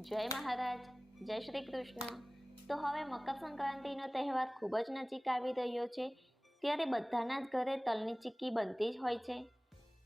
જય મહારાજ, જય શ્રી કૃષ્ણ. તો હવે મકર સંક્રાંતિનો તહેવાર ખૂબ જ નજીક આવી રહ્યો છે. ત્યારે બધાના જ ઘરે તલની ચીક્કી બનતી જ હોય છે.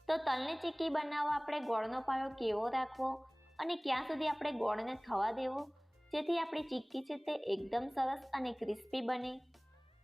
તો તલની ચીક્કી બનાવવા આપણે ગોળનો પાયો કેવો રાખવો અને ક્યાં સુધી આપણે ગોળને થવા દેવો? જેથી આપણી ચીક્કી છે તે એકદમ સરસ અને ક્રિસ્પી બને.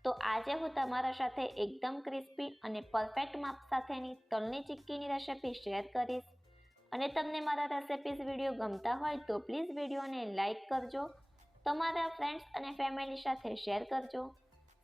તો આજે હું તમારા સાથે એકદમ ક્રિસ્પી અને પરફેક્ટ માપ સાથેની તલની ચીક્કીની રેસિપી શેર કરીશ. અને તમને મારા રેસિપીઝ વીડિયો ગમતા હોય તો પ્લીઝ વિડીયોને લાઇક કરજો. તમારા ફ્રેન્ડ્સ અને ફેમિલી સાથે શેર કરજો.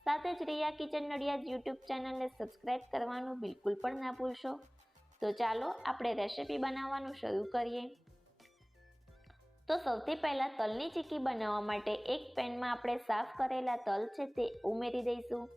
સાથે જ રિયા કિચન નડિયાદ યુટ્યુબ ચેનલને સબસ્ક્રાઈબ કરવાનું બિલકુલ પણ ના ભૂલશો. તો ચાલો આપણે રેસિપી બનાવવાનું શરૂ કરીએ. તો સૌથી પહેલાં તલની ચીકી બનાવવા માટે એક પેનમાં આપણે સાફ કરેલા તલ છે તે ઉમેરી દઈશું.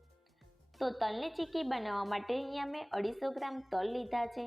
તો તલની ચીકી બનાવવા માટે અહીંયા મેં અઢીસો ગ્રામ તલ લીધા છે.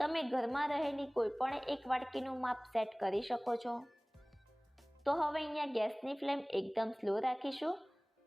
તમે ઘરમાં રહેલી કોઈ પણ એક વાટકીનું માપ સેટ કરી શકો છો. તો હવે અહીંયા ગેસની ફ્લેમ એકદમ સ્લો રાખીશું.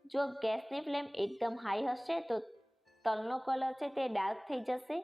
જો ગેસની ફ્લેમ એકદમ હાઈ હશે તો તલનો કલર છે તે ડાર્ક થઈ જશે.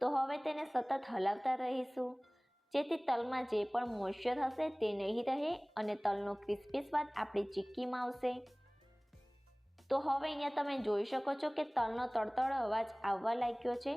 તો હવે તેને સતત હલાવતા રહીશું. જેથી તલમાં જે પણ મોઇશ્ચર હશે તે નહીં રહે અને તલનો ક્રિસ્પી સ્વાદ આપણી ચીક્કીમાં આવશે. તો હવે અહીંયા તમે જોઈ શકો છો કે તલનો તળતળ અવાજ આવવા લાગ્યો છે.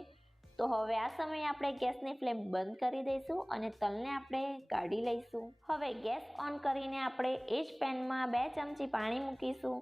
તો હવે આ સમયે આપણે ગેસની ફ્લેમ બંધ કરી દઈશું અને તલને આપણે કાઢી લઈશું. હવે ગેસ ઓન કરીને આપણે એ જ પેનમાં બે ચમચી પાણી મૂકીશું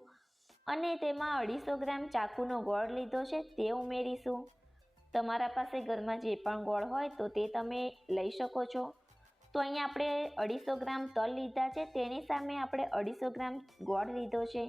અને તેમાં અઢીસો ગ્રામ ચાકુનો ગોળ લીધો છે તે ઉમેરીશું. તમારા પાસે ઘરમાં જે પણ ગોળ હોય તો તે તમે લઈ શકો છો. તો અહીંયા આપણે અઢીસો ગ્રામ તલ લીધા છે, તેની સામે આપણે અઢીસો ગ્રામ ગોળ લીધો છે.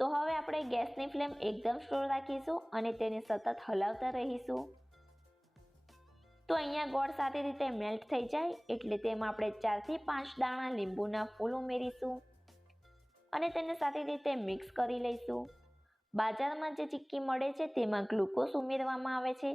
તો હવે આપણે ગેસની ફ્લેમ એકદમ સ્લો રાખીશું અને તેને સતત હલાવતા રહીશું. તો અહીંયા ગોળ સારી રીતે મેલ્ટ થઈ જાય, એટલે તેમાં આપણે ચારથી પાંચ દાણા લીંબુના ફૂલ ઉમેરીશું અને તેને સારી રીતે મિક્સ કરી લઈશું. બાજારમાં જે ચીક્કી મળે છે, તેમાં ગ્લુકોઝ ઉમેરવામાં આવે છે.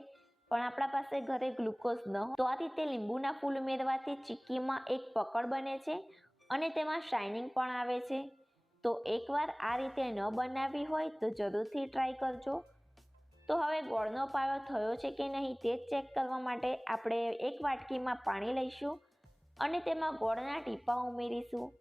પણ આપણા પાસે ઘરે ગ્લુકોઝ ન તો આ રીતે લીંબુના ફૂલ ઉમેરવાથી ચીક્કીમાં એક પકડ બને છે અને તેમાં શાઇનિંગ પણ આવે છે. તો એકવાર આ રીતે ન બનાવવી હોય, તો જરૂરથી ટ્રાય કરજો. તો હવે ગોળનો પાયો થયો છે કે નહીં તે ચેક કરવા માટે આપણે એક વાટકીમાં પાણી લઈશું અને તેમાં ગોળના ટીપા ઉમેરીશું.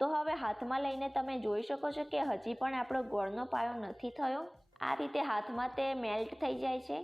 તો હવે હાથમાં લઈને તમે જોઈ શકો છો કે હજી પણ આપણો ગોળનો પાયો નથી થયો. આ રીતે હાથમાં તે મેલ્ટ થઈ જાય છે.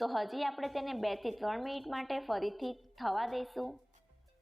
તો હજી આપણે તેને બેથી ત્રણ મિનિટ માટે ફરીથી થવા દઈશું.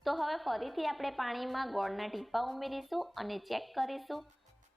તો હવે ફરીથી આપણે પાણીમાં ગોળના ટીપા ઉમેરીશું અને ચેક કરીશું.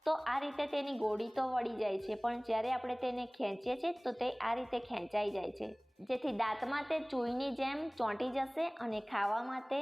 તો આ રીતે તેની ગોળી તો વળી જાય છે, પણ જ્યારે આપણે તેને ખેંચીએ છીએ, તો તે આ રીતે ખેંચાઈ જાય છે. જેથી દાંતમાં તે ચૂઈની જેમ ચોંટી જશે અને ખાવામાં તે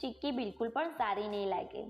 ચીક્કી બિલકુલ પણ સારી નહીં લાગે.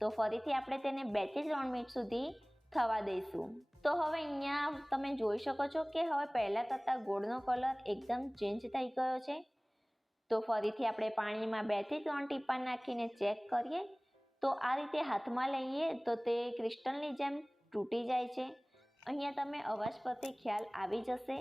તો ફરીથી આપણે તેને બેથી ત્રણ મિનિટ સુધી થવા દઈશું. તો હવે અહીંયા તમે જોઈ શકો છો કે હવે પહેલાં કરતાં ગોળનો કલર એકદમ ચેન્જ થઈ ગયો છે. તો ફરીથી આપણે પાણીમાં બેથી ત્રણ ટીપા નાખીને ચેક કરીએ. તો આ રીતે હાથમાં લઈએ તો તે ક્રિસ્ટલની જેમ તૂટી જાય છે. અહીંયા તમે અવાજ પરથી ખ્યાલ આવી જશે.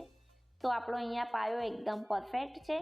તો આપણો અહીંયા પાયો એકદમ પરફેક્ટ છે.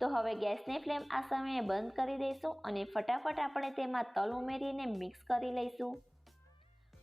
તો હવે ગેસની ફ્લેમ આ સમયે બંધ કરી દઈશું અને ફટાફટ આપણે તેમાં તલ ઉમેરીને મિક્સ કરી લઈશું.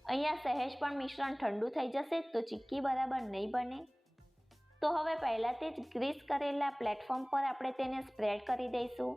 અહીંયા સહેજ પણ મિશ્રણ ઠંડુ થઈ જશે તો ચીક્કી બરાબર નહીં બને. તો હવે પહેલાંથી જ ગ્રીસ કરેલા પ્લેટફોર્મ પર આપણે તેને સ્પ્રેડ કરી દઈશું.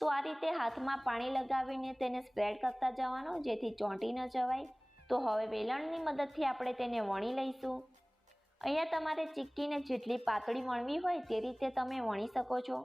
તો આ રીતે હાથમાં પાણી લગાવીને તેને સ્પ્રેડ કરતા જવાનું, જેથી ચોંટી ન જવાય. તો હવે વેલણની મદદથી આપણે તેને વણી લઈશું. અહીંયા તમારે ચીક્કીને જેટલી પાતળી વણવી હોય તે રીતે તમે વણી શકો છો.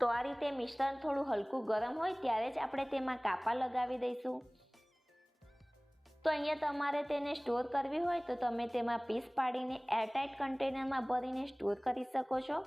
તો આ રીતે મિશ્રણ થોડું હલકું ગરમ હોય ત્યારે જ આપણે તેમાં કાપા લગાવી દઈશું. તો અહીંયા તમારે તેને સ્ટોર કરવી હોય તો તમે તેમાં પીસ પાડીને એરટાઇટ કન્ટેનરમાં ભરીને સ્ટોર કરી શકો છો.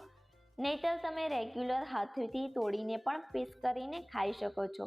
નહીતર તમે રેગ્યુલર હાથથી તોડીને પણ પીસ કરીને ખાઈ શકો છો.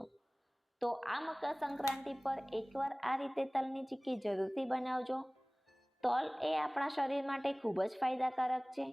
તો આ મકર સંક્રાંતિ પર એકવાર આ રીતે તલની ચીક્કી જરૂરથી બનાવજો. તલ એ આપણા શરીર માટે ખૂબ જ ફાયદાકારક છે.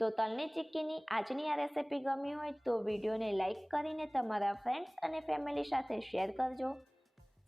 તો તલની ચીક્કીની આજની આ રેસિપી ગમી હોય તો વિડીયોને લાઇક કરીને તમારા ફ્રેન્ડ્સ અને ફેમિલી સાથે શેર કરજો.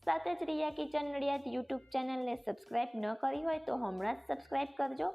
સાથે જ રિયા કિચન નડિયાદ યુટ્યુબ ચેનલને સબસ્ક્રાઈબ ન કરી હોય તો હમણાં જ સબસ્ક્રાઈબ કરજો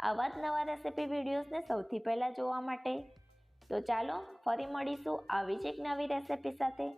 આવા જ નવા રેસિપી વિડીયોઝને સૌથી પહેલાં જોવા માટે. તો ચાલો ફરી મળીશું આવી જ એક નવી રેસિપી સાથે.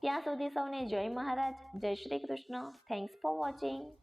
ત્યાં સુધી સૌને જય મહારાજ, જય Shri Krishna. Thanks for watching